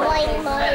Boing, boing.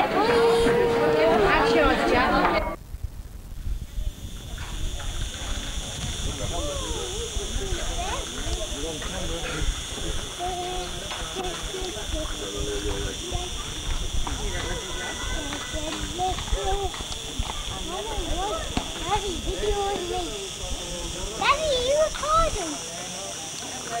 A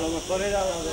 lo mejor era la de...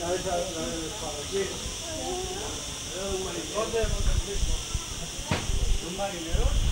La esa, la de. ¿Un marinero?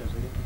on a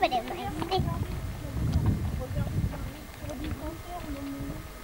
sherbet in my.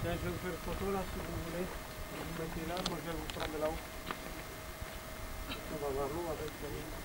Ya je vais vous faire une photo là si vous voulez. Vous mettez là, moi je vais vous prendre là-haut. On va voir l'eau avec. euh,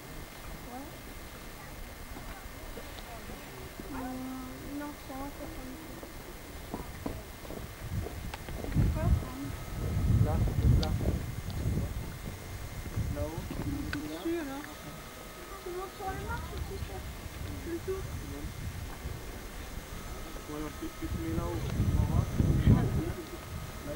Non, c'est moi Là,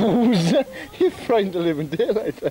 You're frightened to live in daylight.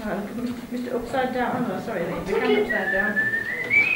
Mr. Upside Down. Oh, sorry, the camera upside down.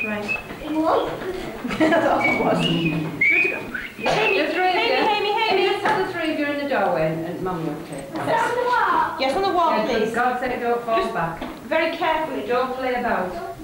Right. What? That's all it was. The three of you. Amy, Amy. Let's have the three of you in the doorway and, and Mum will take it. Yes, on the wall, Yeah, please. for God's sake, don't fall back. Very carefully. Don't play about.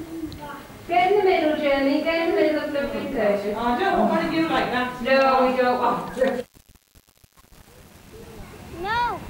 Get in the middle, Jamie. Get in the middle of the living station. Oh, I don't want one of you like that. No, we don't want to. No.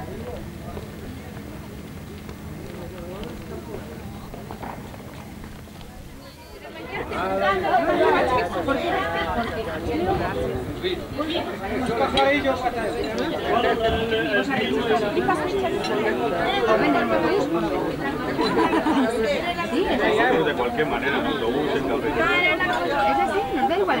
De cualquier manera, en cafetería. Es así, nos da igual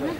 vender.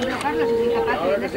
Pero Carlos es incapaz de vender.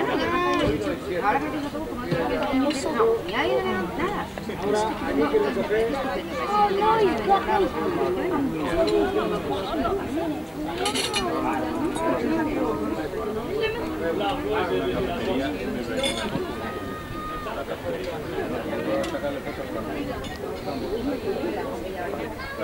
Claro, yo- ahora que tengo todo como no ni nada.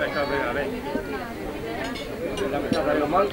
Café, no. Lo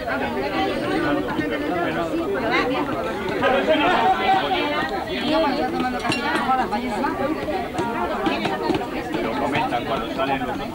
comentan cuando salen los otros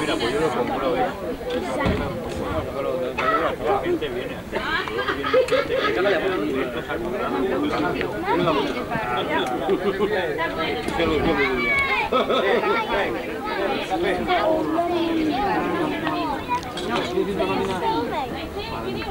Mira, pues yo lo compro, ¿eh? La gente viene. Thank you. Y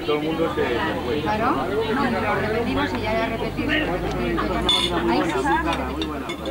todo. Claro, no, repetimos y ya repetir. Ahí sí se puede repetir.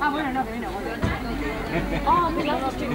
Ah, bueno, no, que viene. bueno. Oh, quick, quick.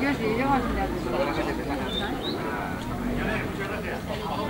Yo sí, yo voy a enseñar.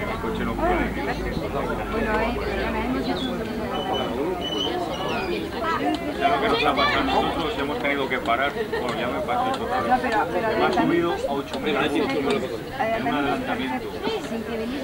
El coche no puede. Bueno, ahí, perdona, hemos hecho un Ya lo que nos ha pasado nosotros, hemos tenido que parar. Bueno, ya me eso No, vez. pero, pero subido a 8.000 en un adelantamiento, sin que venís.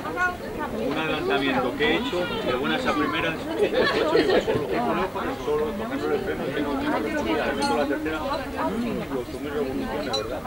Un adelantamiento que he hecho, de buenas a primeras, solo. Tocando el freno, tengo la tercera, sumé revoluciones, ¿verdad?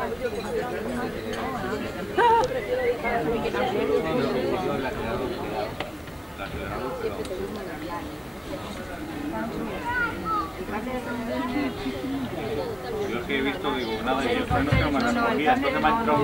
Yo es que he visto, digo, nada, y el freno que no me recogía, entonces me ha entrado.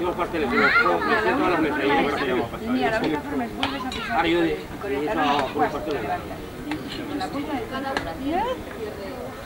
Los pasteles, todas las mesas. Me Y la es vuelves a pisar yo de- la punta del talón tiras,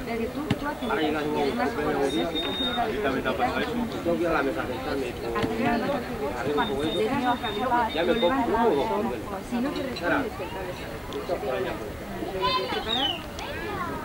de que tú, tú aceleras. Ahora llegas Y además, un- cuando ves que aceleras, ¿A ti también te ha pasado eso? Tengo que ir a la mesa a sentarme. Ya me pongo. Si no te respondes, te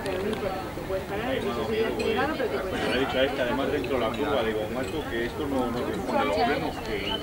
pero no importa, te puedes parar, eso sería acelerado, pero te puedes Me lo he dicho a esta, además dentro de la curva, digo, macho, que esto no, no responde los frenos, que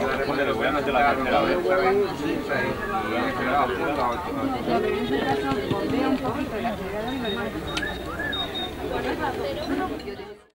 no responde los frenos de la tercera vez. Ya, pero en ese caso, bombea un poquito el acelerador y lo levantas.